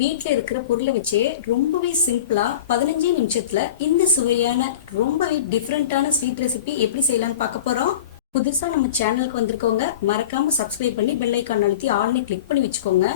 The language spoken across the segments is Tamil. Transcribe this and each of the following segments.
வீட்டில் இருக்கிற பொருளை வச்சே ரொம்பவே சிம்பிளாக பதினஞ்சே நிமிஷத்தில் இந்த சுவையான ரொம்பவே டிஃப்ரெண்ட்டான ஸ்வீட் ரெசிபி எப்படி செய்யலாம்னு பார்க்க போகிறோம் புதுசாக நம்ம சேனலுக்கு வந்திருக்கவங்க மறக்காமல் சப்ஸ்கிரைப் பண்ணி பெல்லைக்கான் அழுத்தி ஆல்னு கிளிக் பண்ணி வச்சுக்கோங்க.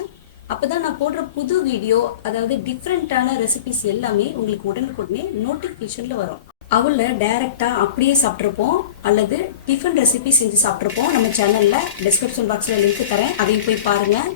அப்போ தான் நான் போடுற புது வீடியோ அதாவது டிஃப்ரெண்ட்டான ரெசிபிஸ் எல்லாமே உங்களுக்கு உடனுக்குடனே நோட்டிஃபிகேஷனில் வரும். அவள டைரெக்டாக அப்படியே சாப்பிட்ருப்போம் அல்லது டிஃபன் ரெசிபி செஞ்சு சாப்பிட்ருப்போம் நம்ம சேனலில் டிஸ்கிரிப்ஷன் பாக்ஸில் லிங்க் தரேன் அதையும் போய் பாருங்கள்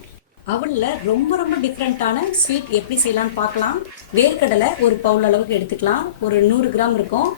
அவளில் ரொம்ப ரொம்ப டிஃப்ரெண்ட்டான ஸ்வீட் எப்படி செய்யலாம்னு பார்க்கலாம். வேர்க்கடலை ஒரு பவுல் அளவுக்கு எடுத்துக்கலாம். ஒரு நூறு கிராம் இருக்கும்.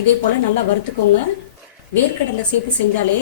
இதே போல் நல்லா வறுத்துக்கோங்க. வேர்க்கடலை சேர்த்து செஞ்சாலே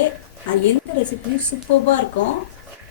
அது எந்த ரெசிபியும் சூப்பர்பாக இருக்கும்.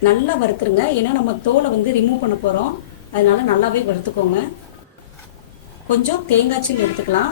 நல்லா வறுத்துருங்க. ஏன்னா நம்ம தோலை வந்து ரிமூவ் பண்ண போகிறோம் அதனால நல்லாவே வறுத்துக்கோங்க. கொஞ்சம் தேங்காய் சீனி எடுத்துக்கலாம்.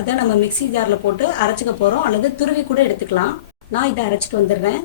அதை நம்ம மிக்ஸி ஜாரில் போட்டு அரைச்சிக்க போகிறோம் அல்லது துருவி கூட எடுத்துக்கலாம். நான் இதை அரைச்சிட்டு வந்துடுறேன்.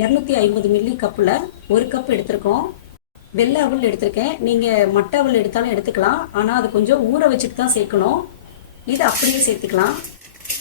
இரநூத்தி ஐம்பது மில்லி கப்பில் ஒரு கப் எடுத்திருக்கோம். வெள்ளை அவல் எடுத்திருக்கேன். நீங்கள் மட்டை அவள் எடுத்தாலும் எடுத்துக்கலாம். ஆனால் அது கொஞ்சம் ஊற வச்சுட்டு தான் சேர்க்கணும். இது அப்படியே சேர்த்துக்கலாம்.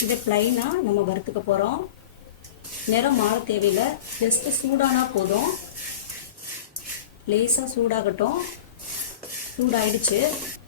இதை ப்ளைனாக நம்ம வறுத்துக்க போகிறோம் நிறம் மாற தேவையில்லை. ஜஸ்ட்டு சூடானா போதும். லேசாக சூடாகட்டும். சூடாயிடுச்சு.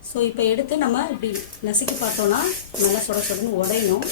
ஸோ இப்போ எடுத்து நம்ம இப்படி நசுக்கி பார்த்தோன்னா நல்லா சுட சுடன்னு உடையணும்.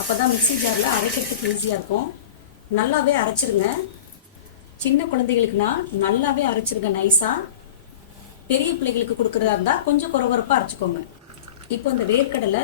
அப்போ தான் மிக்சி ஜாரில் அரைக்கிறதுக்கு ஈஸியாக இருக்கும். நல்லாவே அரைச்சிருங்க. சின்ன குழந்தைகளுக்குனா நல்லாவே அரைச்சிருங்க நைஸாக பெரிய பிள்ளைகளுக்கு கொடுக்குறதா இருந்தால் கொஞ்சம் குறவரப்பாக அரைச்சிக்கோங்க. இப்போ இந்த வேர்க்கடலை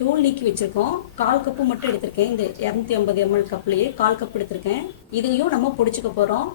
தோல் நீக்கி வச்சுருக்கோம். கால் கப்பு மட்டும் எடுத்திருக்கேன். இந்த இரநூத்தி ஐம்பது எம்எல் கப்லேயே கால் கப் எடுத்திருக்கேன். இதையும் நம்ம பிடிச்சிக்க போகிறோம்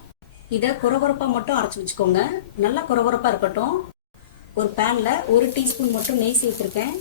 இதை குறவரப்பாக மட்டும் அரைச்சி வச்சுக்கோங்க. நல்லா குறவரப்பாக இருக்கட்டும். ஒரு பேனில் ஒரு டீஸ்பூன் மட்டும் நெய் சேர்த்துருக்கேன்.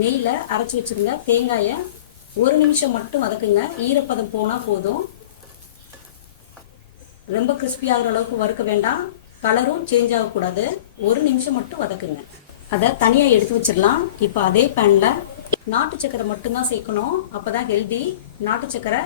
நெய்யில் அரைச்சி வச்சுருங்க தேங்காயை ஒரு நிமிஷம் மட்டும் வதக்குங்க. ஈரப்பதம் போனால் போதும். ரொம்ப கிறிஸ்பி ஆகிற அளவுக்கு வறுக்க வேண்டாம். கலரும் சேஞ்ச் ஆகக்கூடாது. ஒரு நிமிஷம் மட்டும் வதக்குங்க. அதை தனியாக எடுத்து வச்சிடலாம். இப்போ அதே பேனில் நாட்டு சக்கரை மட்டும்தான் சேர்க்கணும். அப்போ தான் ஹெல்தி நாட்டு சக்கரை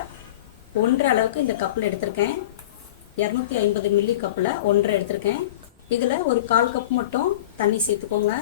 ஒன்றரை அளவுக்கு இந்த கப்பில் எடுத்திருக்கேன். இரநூத்தி ஐம்பது மில்லி கப்பில் ஒன்றரை எடுத்திருக்கேன். இதில் ஒரு கால் கப் மட்டும் தண்ணி சேர்த்துக்கோங்க.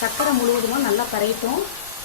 சக்கரை முழுவதுமாக நல்லா கரையட்டும்.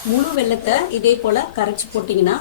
முழு வெள்ளத்தை இதே போல் கரைச்சி போட்டிங்கன்னா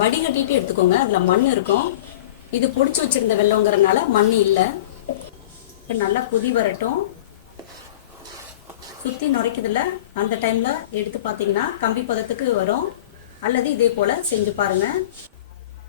வடிகட்டிட்டு எடுத்துக்கோங்க. அதில் மண் இருக்கும். இது பொடிச்சு வச்சுருந்த வெள்ளங்கிறனால மண் இல்லை. இப்போ நல்லா கொதி வரட்டும். சுற்றி நுரைக்குதுல அந்த டைமில் எடுத்து பார்த்தீங்கன்னா கம்பி பதத்துக்கு வரும். அல்லது இதே போல் செஞ்சு பாருங்கள்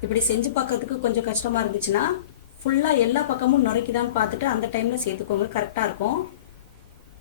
இப்படி செஞ்சு பார்க்கறதுக்கு கொஞ்சம் கஷ்டமாக இருந்துச்சுன்னா ஃபுல்லாக எல்லா பக்கமும் நுரைக்குதான்னு பார்த்துட்டு அந்த டைமில் சேர்த்துக்கோங்க. கரெக்டாக இருக்கும்.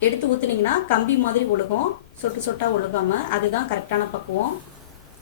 எடுத்து ஊற்றுனீங்கன்னா கம்பி மாதிரி ஒழுகும். சொட்டு சொட்டாக ஒழுகாமல் அதுதான் கரெக்டான பக்குவம்.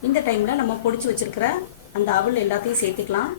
இந்த டைமில் நம்ம பொடிச்சு வச்சுருக்கிற அந்த அவல் எல்லாத்தையும் சேர்த்துக்கலாம்.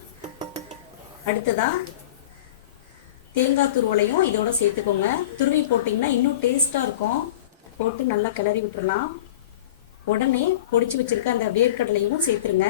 அடுத்ததாக தேங்காய் துருவலையும் இதோட சேர்த்துக்கோங்க. துருவி போட்டிங்கன்னா இன்னும் டேஸ்ட்டாக இருக்கும். போட்டு நல்லா கிளறி விட்டுடலாம் உடனே பொடிச்சு வச்சுருக்க அந்த வேர்க்கடலையும் சேர்த்துருங்க.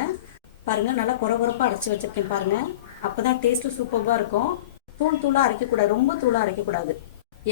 பாருங்கள் நல்லா குறகுறப்பாக அரைச்சி வச்சுருக்கேன் பாருங்கள் அப்போ தான் டேஸ்ட்டு சூப்பராக இருக்கும். தூள் தூளாக அரைக்கக்கூடாது. ரொம்ப தூளாக அரைக்கக்கூடாது.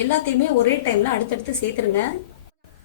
எல்லாத்தையுமே ஒரே டைமில் அடுத்தடுத்து சேர்த்துருங்க.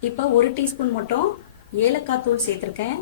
இப்போ ஒரு டீஸ்பூன் மட்டும் ஏலக்காய் தூள் சேர்த்துருக்கேன்.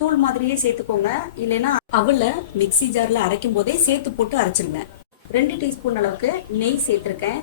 தூள் மாதிரியே சேர்த்துக்கோங்க. இல்லைன்னா அவள மிக்ஸி ஜாரில் அரைக்கும் போதே சேர்த்து போட்டு அரைச்சிருங்க. ரெண்டு டீஸ்பூன் அளவுக்கு நெய் சேர்த்துருக்கேன்.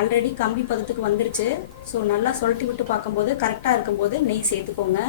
ஆல்ரெடி கம்பி பதத்துக்கு வந்துருச்சு. ஸோ நல்லா சொல்லிட்டு விட்டு பார்க்கும்போது கரெக்டாக இருக்கும்போது நெய் சேர்த்துக்கோங்க.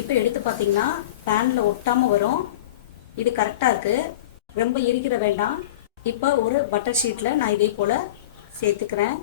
இப்போ எடுத்து பார்த்தீங்கன்னா பேனில் ஒட்டாமல் வரும். இது கரெக்டாக இருக்குது ரொம்ப இருக்கிற வேண்டாம். இப்போ ஒரு பட்டர் ஷீட்டில் நான் இதே போல் சேர்த்துக்கிறேன்.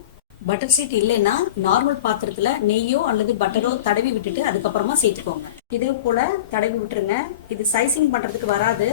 பட்டர் ஷீட் இல்லைன்னா நார்மல் பாத்திரத்தில் நெய்யோ அல்லது பட்டரோ தடவி விட்டுட்டு அதுக்கப்புறமா சேர்த்துக்கோங்க. இதே போல் தடவி விட்டுருங்க. இது சைசிங் பண்ணுறதுக்கு வராது.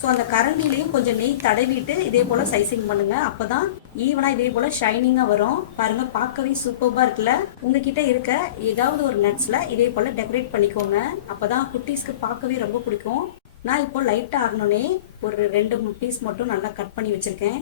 ஸோ அந்த கரண்டிலையும் கொஞ்சம் நெய் தடவிட்டு இதே போல் சைசிங் பண்ணுங்க. அப்போ தான் ஈவனாக இதே போல் ஷைனிங்காக வரும். பாருங்க பார்க்கவே சூப்பர்பா இருக்குல்ல? உங்ககிட்ட இருக்க ஏதாவது ஒரு நட்ஸில் இதே போல் டெக்கரேட் பண்ணிக்கோங்க. அப்போ தான் குட்டீஸ்க்கு பார்க்கவே ரொம்ப பிடிக்கும். நான் இப்போ லைட்டாக ஆகணுன்னே ஒரு ரெண்டு பீஸ் மட்டும் நல்லா கட் பண்ணி வச்சுருக்கேன்.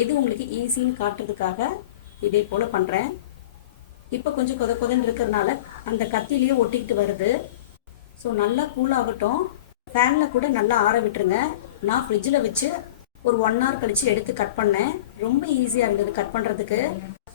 எது உங்களுக்கு ஈஸின்னு காட்டுறதுக்காக இதே போல் பண்ணுறேன் இப்போ கொஞ்சம் கொத கொதன்னு இருக்கிறனால அந்த கத்திலேயே ஒட்டிக்கிட்டு வருது. ஸோ நல்லா கூல் ஆகட்டும். ஃபேனில் கூட நல்லா ஆற விட்டுருங்க. நான் ஃப்ரிட்ஜில் வச்சு ஒரு ஒன் ஹவர் கழித்து எடுத்து கட் பண்ணேன். ரொம்ப ஈஸியாக இருந்தது கட் பண்ணுறதுக்கு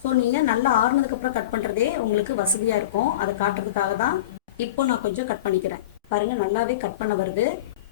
ஸோ நீங்கள் நல்லா ஆறுனதுக்கப்புறம் கட் பண்ணுறதே உங்களுக்கு வசதியாக இருக்கும். அதை காட்டுறதுக்காக தான் இப்போ நான் கொஞ்சம் கட் பண்ணிக்கிறேன். பாருங்கள் நல்லாவே கட் பண்ண வருது.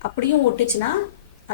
அப்படியும் ஒட்டுச்சுன்னா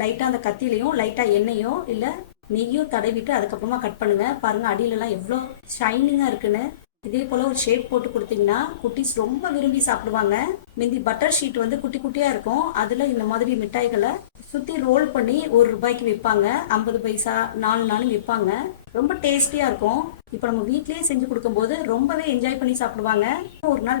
லைட்டாக அந்த கத்திலையும் லைட்டாக எண்ணெயோ இல்லை நெய்யும் தடவிட்டு அதுக்கப்புறமா கட் பண்ணுங்க. பாருங்க அடியிலலாம் எவ்வளோ ஷைனிங்காக இருக்குன்னு. இதே போல ஒரு ஷேப் போட்டு கொடுத்தீங்கன்னா குட்டீஸ் ரொம்ப விரும்பி சாப்பிடுவாங்க. மிந்தி பட்டர் ஷீட் வந்து குட்டி குட்டியாக இருக்கும். அதில் இந்த மாதிரி மிட்டாய்களை சுற்றி ரோல் பண்ணி ஒரு ரூபாய்க்கு விற்பாங்க ஐம்பது பைசா நாலு நாளும் விற்பாங்க ரொம்ப டேஸ்டியாக இருக்கும். இப்போ நம்ம வீட்லயே செஞ்சு கொடுக்கும்போது ரொம்பவே என்ஜாய் பண்ணி சாப்பிடுவாங்க. ஒரு நாள்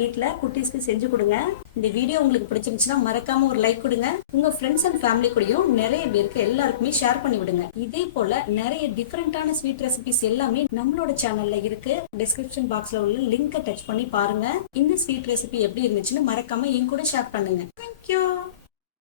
வீட்டில் குட்டீஸ்க்கு செஞ்சு கொடுங்க. இந்த வீடியோ உங்களுக்கு பிடிச்சிருந்துச்சுன்னா மறக்காம ஒரு லைக் கொடுங்க. உங்க ஃப்ரெண்ட்ஸ் அண்ட் ஃபேமிலி கூடயும் நிறைய பேருக்கு எல்லாருக்குமே ஷேர் பண்ணி விடுங்க. இதே போல நிறைய டிஃப்ரெண்ட்டான ஸ்வீட் ரெசிபிஸ் எல்லாமே நம்மளோட சேனல்ல இருக்கு. டிஸ்கிரிப்ஷன் பாக்ஸ்ல உள்ள லிங்கை டச் பண்ணி பாருங்க. இந்த ஸ்வீட் ரெசிபி எப்படி இருந்துச்சுன்னு மறக்காம என் கூட ஷேர் பண்ணுங்க. தேங்க்யூ